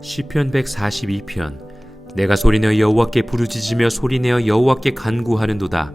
시편 142편 내가 소리내어 여호와께 부르짖으며 소리내어 여호와께 간구하는도다.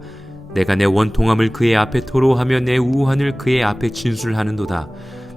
내가 내 원통함을 그의 앞에 토로하며 내 우한을 그의 앞에 진술하는도다.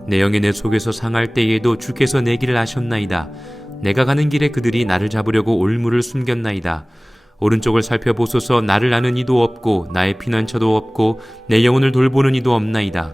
내 영이 내 속에서 상할 때에도 주께서 내 길을 아셨나이다. 내가 가는 길에 그들이 나를 잡으려고 올무를 숨겼나이다. 오른쪽을 살펴보소서. 나를 아는 이도 없고 나의 피난처도 없고 내 영혼을 돌보는 이도 없나이다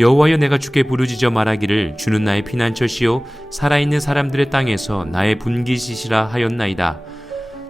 여호와여 내가 주께 부르짖어 말하기를 주는 나의 피난처시요 살아있는 사람들의 땅에서 나의 분기시시라 하였나이다.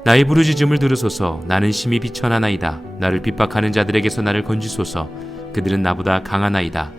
나의 부르짖음을 들으소서 나는 심히 비천하나이다. 나를 핍박하는 자들에게서 나를 건지소서 그들은 나보다 강하나이다.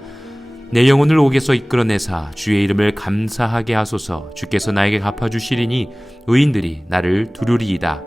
내 영혼을 옥에서 이끌어내사 주의 이름을 감사하게 하소서 주께서 나에게 갚아주시리니 의인들이 나를 두루리이다.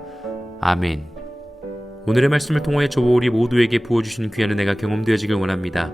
아멘. 오늘의 말씀을 통하여 저와 우리 모두에게 부어주신 귀한 은혜가 경험되어지길 원합니다.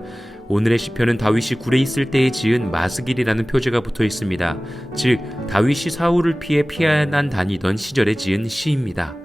오늘의 시편은 다윗이 굴에 있을 때에 지은 마스길이라는 표제가 붙어 있습니다. 즉 다윗이 사울을 피해 피해난 다니던 시절에 지은 시입니다.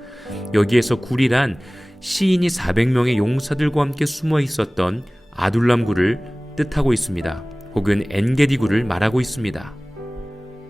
여기에서 굴이란 시인이 400명의 용사들과 함께 숨어 있었던 아둘람 굴을 뜻하고 있습니다. 혹은 엔게디 굴을 말하고 있습니다.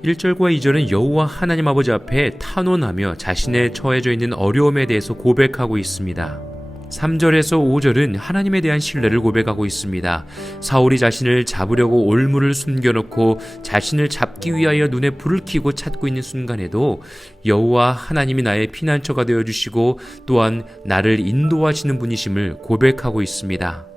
1절과 2절은 여호와 하나님 아버지 앞에 탄원하며 자신의 처해져 있는 어려움에 대해서 고백하고 있습니다. 3절에서 5절은 하나님에 대한 신뢰를 고백하고 있습니다. 사울이 자신을 잡으려고 올무를 숨겨놓고 자신을 잡기 위하여 눈에 불을 켜고 찾고 있는 순간에도 여호와 하나님이 나의 피난처가 되어 주시고 또한 나를 인도하시는 분이심을 고백하고 있습니다.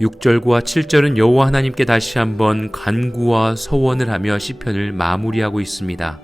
6절과 7절은 여호와 하나님께 다시 한번 간구와 서원을 하며 시편을 마무리하고 있습니다.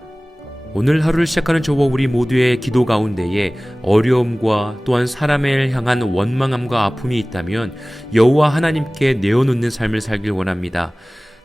오늘 하루를 시작하는 저와 우리 모두의 기도 가운데에 어려움과 또한 사람을 향한 원망함과 아픔이 있다면 여호와 하나님께 내어놓는 삶을 살길 원합니다.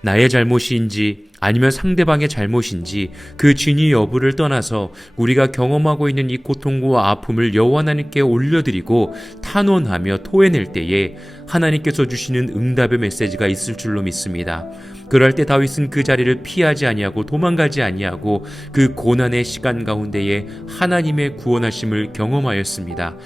나의 잘못인지 아니면 상대방의 잘못인지 그 진위 여부를 떠나서 우리가 경험하고 있는 이 고통과 아픔을 여호와 하나님께 올려드리고 탄원하며 토해낼 때에 하나님께서 주시는 응답의 메시지가 있을 줄로 믿습니다. 그럴 때 다윗은 그 자리를 피하지 아니하고 도망가지 아니하고 그 고난의 시간 가운데에 하나님의 구원하심을 경험하였습니다.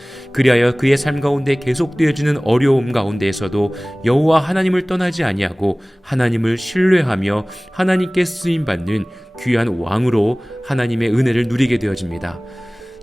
그리하여 그의 삶 가운데 계속되어지는 어려움 가운데에서도 여호와 하나님을 떠나지 아니하고 하나님을 신뢰하며 하나님께 쓰임 받는 귀한 왕으로 하나님의 은혜를 누리게 되어집니다.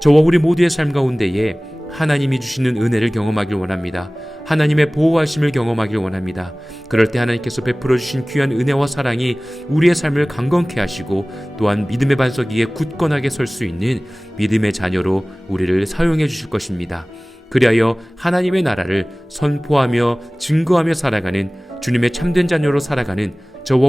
저와 우리 모두의 삶 가운데에 하나님이 주시는 은혜를 경험하길 원합니다. 하나님의 보호하심을 경험하길 원합니다. 그럴 때 하나님께서 베풀어 주신 귀한 은혜와 사랑이 우리의 삶을 강건케 하시고 또한 믿음의 반석 위에 굳건하게 설 수 있는 믿음의 자녀로 우리를 사용해 주실 것입니다. 그리하여 하나님의 나라를 선포하며 증거하며 살아가는 주님의 참된 자녀로 살아가는 저와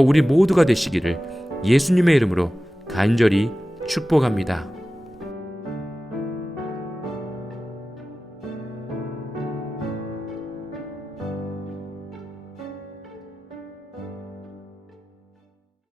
우리 모두가 되시기를 예수님의 이름으로 간절히 축복합니다.